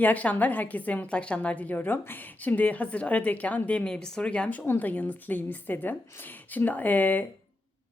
İyi akşamlar, herkese mutlu akşamlar diliyorum. Şimdi hazır aradayken DM'ye bir soru gelmiş, onu da yanıtlayayım istedim. Şimdi e,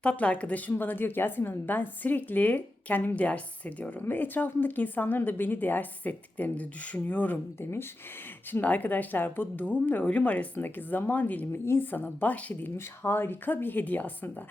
tatlı arkadaşım bana diyor ki Yasemin Hanım ben sürekli kendimi değersiz hissediyorum ve etrafımdaki insanların da beni değersiz hissettiklerini de düşünüyorum demiş. Şimdi arkadaşlar bu doğum ve ölüm arasındaki zaman dilimi insana bahşedilmiş harika bir hediye aslında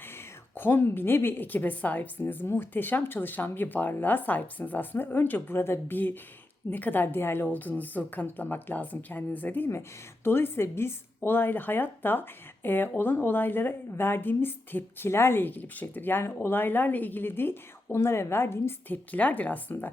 kombine bir ekibe sahipsiniz. Muhteşem çalışan bir varlığa sahipsiniz aslında. Önce burada bir ne kadar değerli olduğunuzu kanıtlamak lazım kendinize değil mi? Dolayısıyla biz olaylı hayatta e, olan olaylara verdiğimiz tepkilerle ilgili bir şeydir. Yani olaylarla ilgili değil, onlara verdiğimiz tepkilerdir aslında.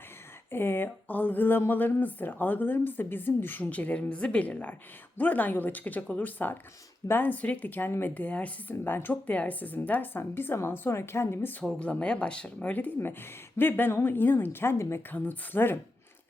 E, algılamalarımızdır. Algılarımız da bizim düşüncelerimizi belirler. Buradan yola çıkacak olursak ben sürekli kendime değersizim, ben çok değersizim dersem bir zaman sonra kendimi sorgulamaya başlarım. Öyle değil mi? Ve ben onu inanın kendime kanıtlarım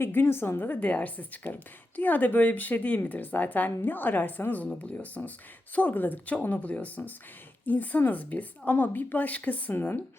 ve günün sonunda da değersiz çıkarım. Dünyada böyle bir şey değil midir zaten? Ne ararsanız onu buluyorsunuz. Sorguladıkça onu buluyorsunuz. İnsanız biz ama bir başkasının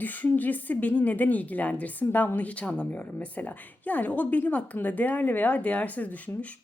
düşüncesi beni neden ilgilendirsin ben bunu hiç anlamıyorum mesela. Yani o benim hakkımda değerli veya değersiz düşünmüş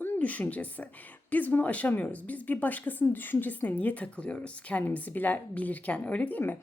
onun düşüncesi. Biz bunu aşamıyoruz. Biz bir başkasının düşüncesine niye takılıyoruz kendimizi bilir, bilirken öyle değil mi?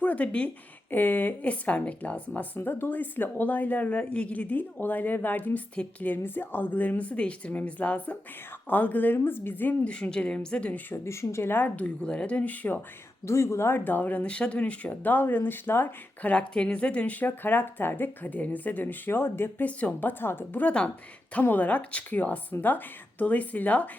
Burada bir e, es vermek lazım aslında. Dolayısıyla olaylarla ilgili değil, olaylara verdiğimiz tepkilerimizi, algılarımızı değiştirmemiz lazım. Algılarımız bizim düşüncelerimize dönüşüyor. Düşünceler duygulara dönüşüyor. Duygular davranışa dönüşüyor. Davranışlar karakterinize dönüşüyor. Karakter de kaderinize dönüşüyor. Depresyon batağı da buradan tam olarak çıkıyor aslında. Dolayısıyla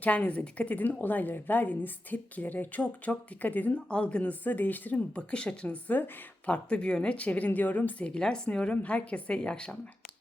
kendinize dikkat edin. Olaylara verdiğiniz tepkilere çok çok dikkat edin. Algınızı değiştirin. Bakış açınızı farklı bir yöne çevirin diyorum. Sevgiler sunuyorum. Herkese iyi akşamlar.